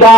ಹಿಡಿದ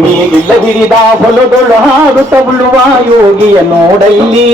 ನೀಗಿಲ್ಲ ಹಿಡಿದ ಹೊಲದೊಳು ಹಾಡು ಉಳುವ ಯೋಗಿಯ ನೋಡಲ್ಲಿ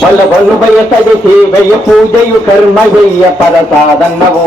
ಫಲವನ್ನು ಬಯಸದೆ ಸೇವೆಯ ಪೂಜೆಯು ಕರ್ಮವೆಯ ಪರಸಾದನ್ನವೋ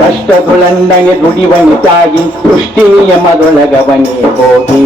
ಕಷ್ಟದುಳಂದನೆ ದುಡಿವನಿತಾಗಿ ಸೃಷ್ಟಿ ನಿಯಮದೊಳಗವನೇ ಹೋಗಿ.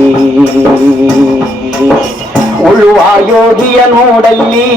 ಉಳುವ ಯೋಗಿಯ ನೋಡಲ್ಲಿ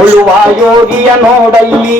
ಉಳುವ ಯೋಗಿಯ ನೋಡಲ್ಲಿ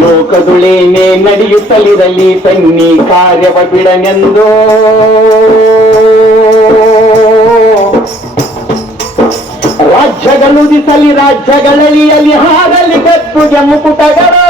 ಲೋಕದೊಳೇನೆ ನಡೆಯುತ್ತಲಿರಲಿ ತನ್ನಿ ಕಾರ್ಯವ ಬಿಡನೆಂದೋ. ರಾಜ್ಯಗಳು ದಿಸಲಿ ರಾಜ್ಯಗಳಲಿಯಲಿ ಹಾರಲಿ ಕಪ್ಪುಗೆ ಮುಕುಟಗಳು.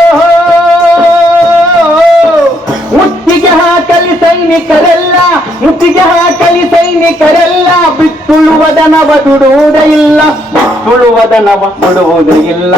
ಸೈನಿಕರೆಲ್ಲ, ಮುತ್ತಿಗೆ ಹಾಕಲಿ ಸೈನಿಕರೆಲ್ಲ ಬಿತ್ತುಳುವದ ನವ ದುಡುವುದ ಇಲ್ಲ ಬಿತ್ತುಳುವದ ನವ ದುಡುವುದ ಇಲ್ಲ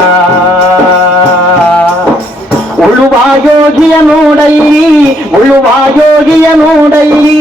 ಉಳುವ ಯೋಗಿಯ ನೋಡಲ್ಲಿ ಉಳುವ ಯೋಗಿಯ ನೋಡಲ್ಲಿ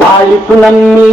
ಬಾಳಿತು ನಮ್ಮಿ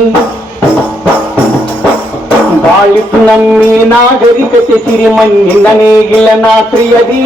ಬಾಳಿತು ನಮ್ಮಿ ನಾಗರಿಕತೆ ಸಿರಿಮಣ್ಣಿನ ನೇಗಿಲ ನಾತ್ರಿಯದಿ.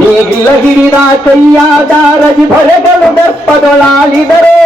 ನೇಗಿಲ ಹಿಡಿದ ಕೈಯಾದಾರದಿ ಭರೆಗಳು ದರ್ಪದೊಳಾಳಿದರು.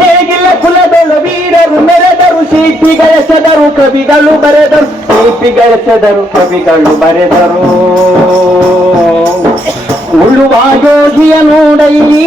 ನೇಗಿಲ ಕುಲದೊಳು ವೀರರು ಮೆರೆದರು ಸೀಟಿ ಗಳಿಸದರು ಕವಿಗಳು ಬರೆದರು ಸೀಟಿ ಗಳಿಸದರು ಕವಿಗಳು ಬರೆದರು. ಉಳುವ ಯೋಗಿಯ ನೋಡಲ್ಲಿ,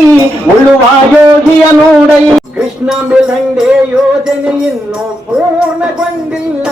ಉಳುವ ಯೋಗಿಯ ನೋಡಲ್ಲಿ. ಕೃಷ್ಣ ಮೆಲಂಡೆ ಯೋಜನೆ ಇನ್ನು ಪೂರ್ಣಗೊಂಡಿಲ್ಲ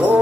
ಓ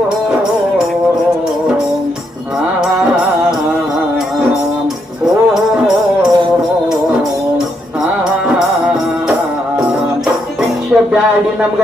ಭಿಕ್ಷೆ ಬ್ಯಾಡಿ ನಮ್ಗ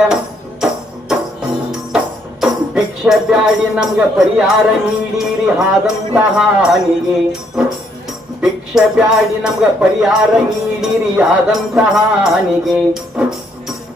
ಭಿಕ್ಷೆ ಬ್ಯಾಡಿ ನಮ್ಗ ಪರಿಹಾರ ನೀಡಿರಿ ಆದಂತಹ ಹಾನಿಗೆ ಭಿಕ್ಷೆ ಬ್ಯಾಡಿ ನಮ್ಗ ಪರಿಹಾರ ನೀಡಿರಿ ಆದಂತಹ ಹಾನಿಗೆ.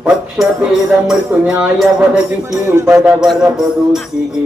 ಪಕ್ಷ ಭೇದ ಮೃತು ನ್ಯಾಯ ಒದಗಿಸಿ ಬಡವರ ಬದುಕಿಗೆ.